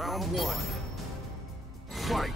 Round one. Fight!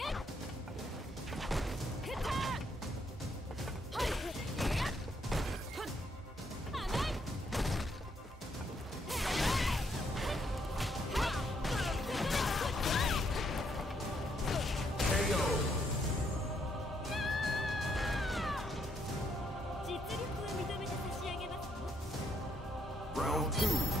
Round two.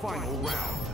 Final round.